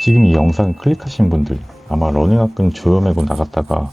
지금 이 영상 클릭하신 분들 아마 러닝학금 조여매고 나갔다가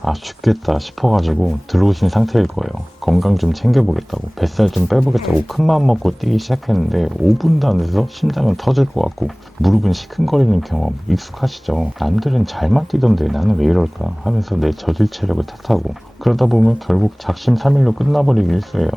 아 죽겠다 싶어가지고 들어오신 상태일 거예요. 건강 좀 챙겨보겠다고 뱃살 좀 빼보겠다고 큰 마음 먹고 뛰기 시작했는데 5분도 안 돼서 심장은 터질 것 같고 무릎은 시큰거리는 경험 익숙하시죠? 남들은 잘만 뛰던데 나는 왜 이럴까 하면서 내 저질 체력을 탓하고 그러다 보면 결국 작심 삼일로 끝나버리기 일쑤예요.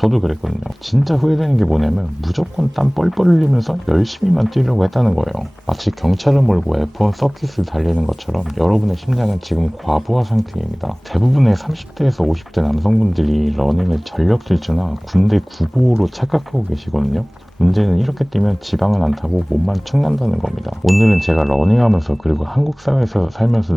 저도 그랬거든요. 진짜 후회되는 게 뭐냐면 무조건 땀 뻘뻘 흘리면서 열심히만 뛰려고 했다는 거예요. 마치 경찰을 몰고 F1 서킷을 달리는 것처럼 여러분의 심장은 지금 과부하 상태입니다. 대부분의 30대에서 50대 남성분들이 러닝을 전력 질주나 군대 구보로 착각하고 계시거든요. 문제는 이렇게 뛰면 지방은 안 타고 몸만 축 난다는 겁니다. 오늘은 제가 러닝하면서 그리고 한국 사회에서 살면서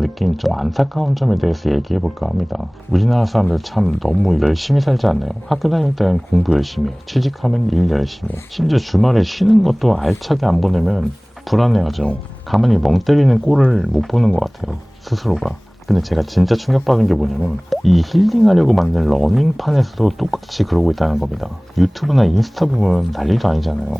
느낀 좀 안타까운 점에 대해서 얘기해 볼까 합니다. 우리나라 사람들 참 너무 열심히 살지 않나요? 학교 다닐 때는 공부 열심히 해. 취직하면 일 열심히 해. 심지어 주말에 쉬는 것도 알차게 안 보내면 불안해하죠. 가만히 멍 때리는 꼴을 못 보는 것 같아요. 스스로가. 근데 제가 진짜 충격받은 게 뭐냐면 이 힐링하려고 만든 러닝판에서도 똑같이 그러고 있다는 겁니다. 유튜브나 인스타 보면 난리도 아니잖아요.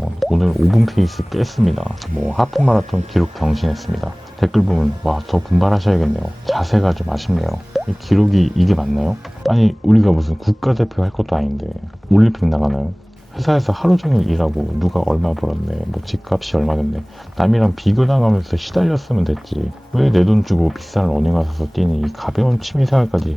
오늘 5분 페이스 깼습니다. 뭐 하프 마라톤 기록 경신했습니다. 댓글 보면 와 더 분발하셔야겠네요. 자세가 좀 아쉽네요. 이 기록이 이게 맞나요? 아니 우리가 무슨 국가대표 할 것도 아닌데 올림픽 나가나요? 회사에서 하루 종일 일하고 누가 얼마 벌었네, 뭐 집값이 얼마 됐네. 남이랑 비교당하면서 시달렸으면 됐지. 왜 내 돈 주고 비싼 러닝화 사서 뛰는 이 가벼운 취미생활까지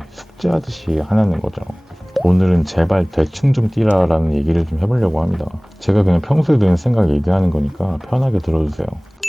숙제하듯이 하냐는 거죠. 오늘은 제발 대충 좀 뛰라라는 얘기를 좀 해보려고 합니다. 제가 그냥 평소에 드는 생각 얘기하는 거니까 편하게 들어주세요.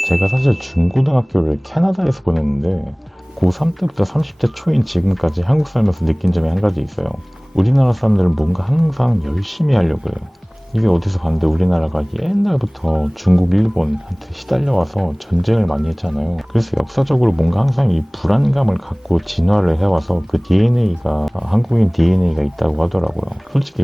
제가 사실 중고등학교를 캐나다에서 보냈는데 고3 때부터 30대 초인 지금까지 한국 살면서 느낀 점이 한 가지 있어요. 우리나라 사람들은 뭔가 항상 열심히 하려고 해요. 이게 어디서 봤는데 우리나라가 옛날부터 중국, 일본한테 시달려와서 전쟁을 많이 했잖아요. 그래서 역사적으로 뭔가 항상 이 불안감을 갖고 진화를 해와서 그 DNA가, 한국인 DNA가 있다고 하더라고요. 솔직히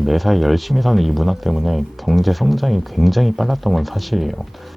매사에 열심히 사는 이 문화 때문에 경제 성장이 굉장히 빨랐던 건 사실이에요.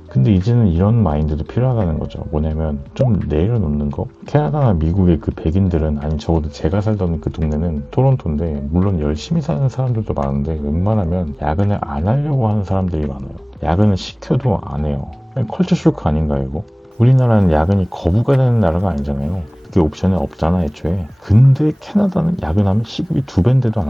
근데 이제는 이런 마인드도 필요하다는 거죠. 뭐냐면 좀 내려놓는 거. 캐나다나 미국의 그 백인들은 아니 적어도 제가 살던 그 동네는 토론토인데 물론 열심히 사는 사람들도 많은데 웬만하면 야근을 안 하려고 하는 사람들이 많아요. 야근을 시켜도 안 해요. 컬처 쇼크 아닌가요 이거? 우리나라는 야근이 거부가 되는 나라가 아니잖아요. 그게 옵션에 없잖아 애초에. 근데 캐나다는 야근하면 시급이 두 배인데도 안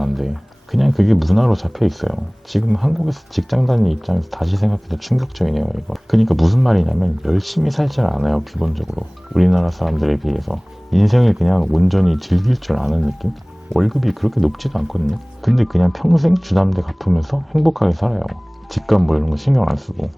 한대. 그냥 그게 문화로 잡혀 있어요. 지금 한국에서 직장 다니는 입장에서 다시 생각해도 충격적이네요, 이거. 그러니까 무슨 말이냐면 열심히 살질 않아요, 기본적으로. 우리나라 사람들에 비해서. 인생을 그냥 온전히 즐길 줄 아는 느낌? 월급이 그렇게 높지도 않거든요. 근데 그냥 평생 주담대 갚으면서 행복하게 살아요. 집값 뭐 이런 거 신경 안 쓰고.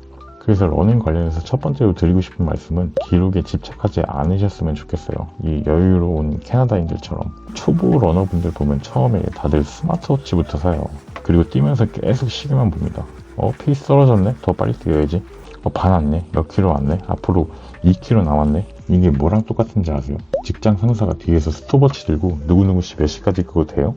그래서 러닝 관련해서 첫 번째로 드리고 싶은 말씀은 기록에 집착하지 않으셨으면 좋겠어요. 이 여유로운 캐나다인들처럼 초보 러너분들 보면 처음에 다들 스마트워치부터 사요. 그리고 뛰면서 계속 시계만 봅니다. 어 페이스 떨어졌네? 더 빨리 뛰어야지. 어, 반 왔네? 몇 킬로 왔네? 앞으로 2킬로 남았네? 이게 뭐랑 똑같은지 아세요? 직장 상사가 뒤에서 스톱워치 들고 누구누구 씨 몇 시까지 그거 돼요?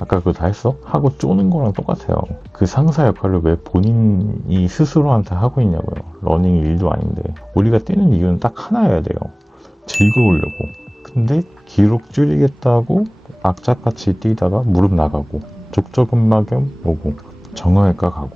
아까 그거 다 했어? 하고 쪼는 거랑 똑같아요. 그 상사 역할을 왜 본인이 스스로한테 하고 있냐고요. 러닝 일도 아닌데. 우리가 뛰는 이유는 딱 하나여야 돼요. 즐거우려고. 근데 기록 줄이겠다고 악착같이 뛰다가 무릎 나가고 족저근막염 오고 정형외과 가고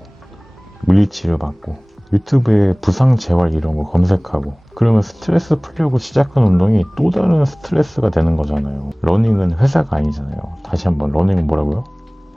물리치료 받고 유튜브에 부상 재활 이런 거 검색하고 그러면 스트레스 풀려고 시작한 운동이 또 다른 스트레스가 되는 거잖아요. 러닝은 회사가 아니잖아요. 다시 한번 러닝은 뭐라고요?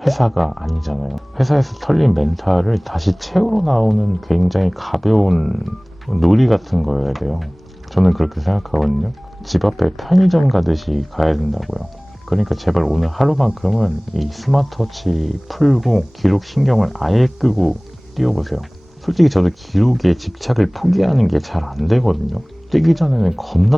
회사가 아니잖아요. 회사에서 털린 멘탈을 다시 채우러 나오는 굉장히 가벼운 놀이 같은 거여야 돼요. 저는 그렇게 생각하거든요. 집 앞에 편의점 가듯이 가야 된다고요. 그러니까 제발 오늘 하루만큼은 이 스마트워치 풀고 기록 신경을 아예 끄고 뛰어보세요. 솔직히 저도 기록에 집착을 포기하는 게 잘 안 되거든요. 뛰기 전에는 겁나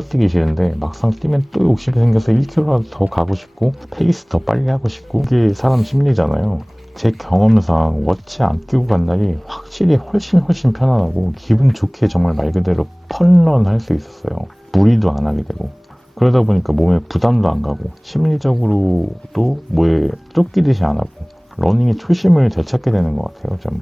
뛰기 싫은데 막상 뛰면 또 욕심이 생겨서 1km라도 더 가고 싶고 페이스 더 빨리 하고 싶고 그게 사람 심리잖아요. 제 경험상 워치 안 끼고 간 날이 확실히 훨씬 훨씬 편안하고 기분 좋게 정말 말 그대로 펀런 할 수 있었어요. 무리도 안 하게 되고 그러다 보니까 몸에 부담도 안 가고 심리적으로도 뭐에 쫓기듯이 안 하고 러닝의 초심을 되찾게 되는 것 같아요. 좀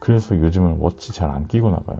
그래서 요즘은 워치 잘 안 끼고 나가요.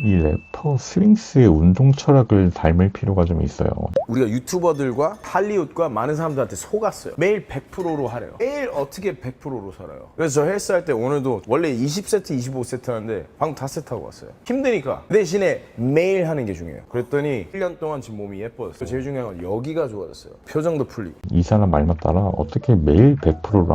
이 래퍼 스윙스의 운동 철학을 닮을 필요가 좀 있어요. 우리가 유튜버들과 할리우드과 많은 사람들한테 속았어요. 매일 100%로 하래요. 매일 어떻게 100%로 살아요. 그래서 저 헬스 할 때 오늘도 원래 20세트, 25세트 하는데 방금 5세트 하고 왔어요. 힘드니까. 그 대신에 매일 하는 게 중요해요. 그랬더니 1년 동안 지금 몸이 예뻐졌어요. 제일 중요한 건 여기가 좋아졌어요. 표정도 풀리고. 이 사람 말만 따라 어떻게 매일 100%로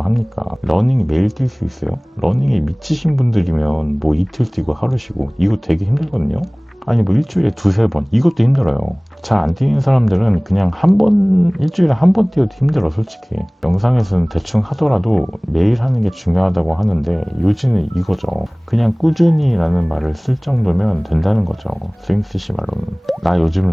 합니까? 러닝 매일 뛸 수 있어요? 러닝에 미치신 분들이면 뭐 이틀 뛰고 하루 쉬고 이거 되게 힘들거 든요? 아니 뭐 일주일에 두세 번 이것도 힘들어요. 잘 안 뛰는 사람들은 그냥 한 번 일주일에 한 번 뛰어도 힘들어 솔직히. 영상에서는 대충 하더라도 매일 하는 게 중요하다고 하는데 요지는 이거죠. 그냥 꾸준히라는 말을 쓸 정도면 된다는 거죠. 스윙스 씨 말로는. 나 요즘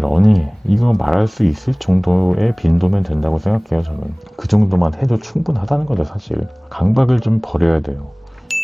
러닝해. 이거 말할 수 있을 정도의 빈도면 된다고 생각해요 저는. 그 정도만 해도 충분하다는 거죠 사실. 강박을 좀 버려야 돼요.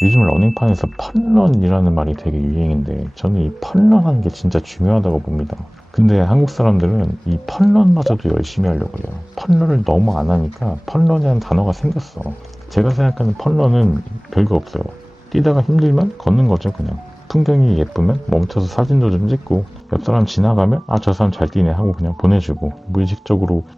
요즘 러닝판에서 펀런이라는 말이 되게 유행인데 저는 이 펀런하는 게 진짜 중요하다고 봅니다. 근데 한국 사람들은 이 펀런마저도 열심히 하려고 해요. 펀런을 너무 안 하니까 펀런이라는 단어가 생겼어. 제가 생각하는 펀런은 별거 없어요. 뛰다가 힘들면 걷는 거죠 그냥. 풍경이 예쁘면 멈춰서 사진도 좀 찍고 옆 사람 지나가면 아 저 사람 잘 뛰네 하고 그냥 보내주고 무의식적으로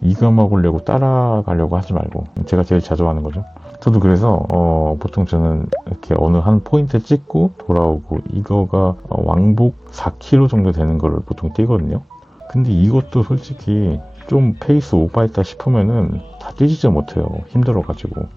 이거 먹으려고 따라가려고 하지 말고 제가 제일 자주 하는 거죠. 저도 그래서 어, 보통 저는 이렇게 어느 한 포인트 찍고 돌아오고 이거가 어, 왕복 4km 정도 되는 거를 보통 뛰거든요. 근데 이것도 솔직히 좀 페이스 오버했다 싶으면은 다 뛰지도 못해요. 힘들어가지고.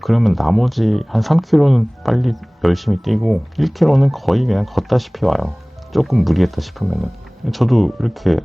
그러면 나머지 한 3km는 빨리 열심히 뛰고 1km는 거의 그냥 걷다시피 와요. 조금 무리했다 싶으면은. 저도 이렇게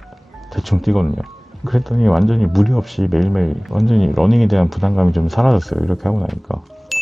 대충 뛰거든요. 그랬더니 완전히 무리 없이 매일매일 완전히 러닝에 대한 부담감이 좀 사라졌어요. 이렇게 하고 나니까.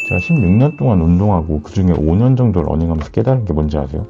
제가 16년 동안 운동하고 그 중에 5년 정도 러닝하면서 깨달은 게 뭔지 아세요?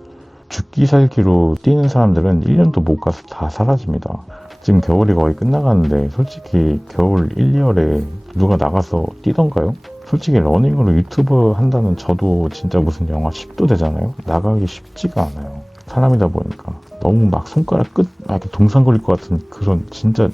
죽기 살기로 뛰는 사람들은 1년도 못 가서 다 사라집니다. 지금 겨울이 거의 끝나가는데 솔직히 겨울 1, 2월에 누가 나가서 뛰던가요? 솔직히 러닝으로 유튜브 한다는 저도 진짜 무슨 영하 10도 되잖아요. 나가기 쉽지가 않아요. 사람이다 보니까 너무 막 손가락 끝막 이렇게 동상 걸릴 것 같은 그런 진짜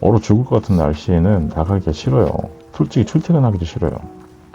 얼어 죽을 것 같은 날씨에는 나가기가 싫어요. 솔직히 출퇴근하기도 싫어요.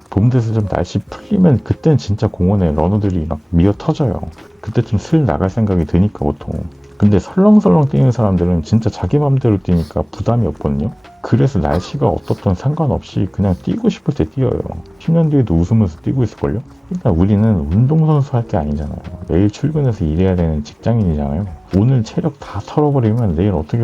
봄 돼서 좀 날씨 풀리면 그땐 진짜 공원에 러너들이 막 미어 터져요. 그때쯤 슬 나갈 생각이 드니까 보통. 근데 설렁설렁 뛰는 사람들은 진짜 자기 맘대로 뛰니까 부담이 없거든요. 그래서 날씨가 어떻든 상관없이 그냥 뛰고 싶을 때 뛰어요. 10년 뒤에도 웃으면서 뛰고 있을걸요? 일단 우리는 운동선수 할 게 아니잖아요. 매일 출근해서 일해야 되는 직장인이잖아요. 오늘 체력 다 털어버리면 내일 어떻게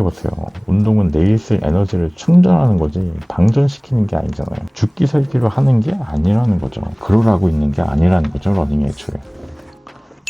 버텨요? 운동은 내일 쓸 에너지를 충전하는 거지 방전시키는 게 아니잖아요. 죽기 살기로 하는 게 아니라는 거죠. 그러라고 있는 게 아니라는 거죠. 러닝 애초에.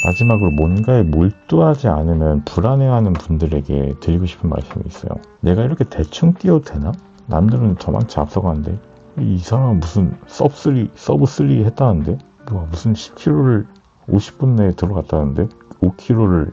마지막으로 뭔가에 몰두하지 않으면 불안해하는 분들에게 드리고 싶은 말씀이 있어요. 내가 이렇게 대충 뛰어도 되나? 남들은 저만치 앞서가는데 이 사람은 무슨 서브3, 서브3 했다는데 뭐 무슨 10km를 50분 내에 들어갔다는데 5km를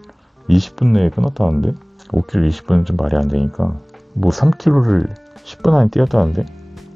20분 내에 끊었다는데 5km 20분은 좀 말이 안 되니까 뭐 3km를 10분 안에 뛰었다는데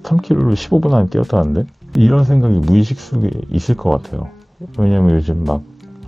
3km를 15분 안에 뛰었다는데 이런 생각이 무의식 속에 있을 것 같아요. 왜냐면 요즘 막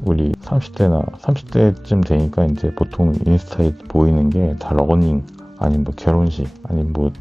우리 30대나 30대쯤 되니까 이제 보통 인스타에 보이는 게 다 러닝 아니면 뭐 결혼식 아니면 뭐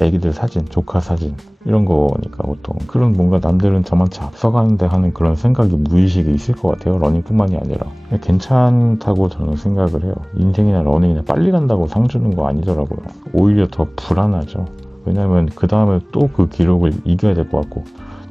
애기들 사진 조카 사진 이런 거니까 보통. 그런 뭔가 남들은 저만치 앞서가는데 하는 그런 생각이 무의식에 있을 것 같아요. 러닝뿐만이 아니라. 괜찮다고 저는 생각을 해요. 인생이나 러닝이나 빨리 간다고 상 주는 거 아니더라고요. 오히려 더 불안하죠. 왜냐면 그 다음에 또 그 기록을 이겨야 될 것 같고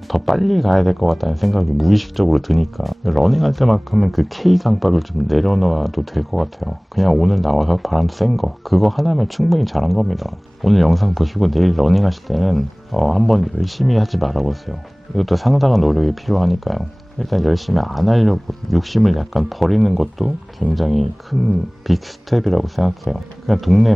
더 빨리 가야 될 것 같다는 생각이 무의식적으로 드니까 러닝할 때만큼은 그 K 강박을 좀 내려놔도 될 것 같아요. 그냥 오늘 나와서 바람 센 거 그거 하나면 충분히 잘한 겁니다. 오늘 영상 보시고 내일 러닝 하실 때는 어, 한번 열심히 하지 말아보세요. 이것도 상당한 노력이 필요하니까요. 일단 열심히 안 하려고 욕심을 약간 버리는 것도 굉장히 큰 빅 스텝이라고 생각해요. 그냥 동네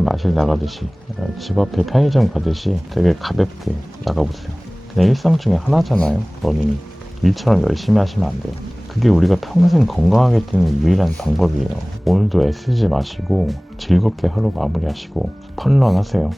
마실 나가듯이 어, 집 앞에 편의점 가듯이 되게 가볍게 나가보세요. 그냥 일상 중에 하나잖아요. 러닝이. 일처럼 열심히 하시면 안 돼요. 그게 우리가 평생 건강하게 뛰는 유일한 방법이에요. 오늘도 애쓰지 마시고 즐겁게 하루 마무리하시고 펀런 하세요.